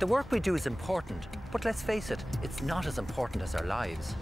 The work we do is important, but let's face it, it's not as important as our lives.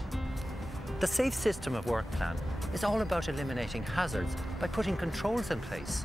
The Safe System of Work plan is all about eliminating hazards by putting controls in place.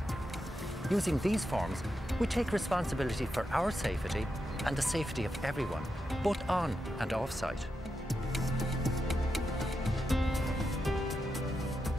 Using these forms, we take responsibility for our safety and the safety of everyone, both on and off site.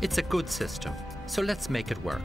It's a good system, so let's make it work.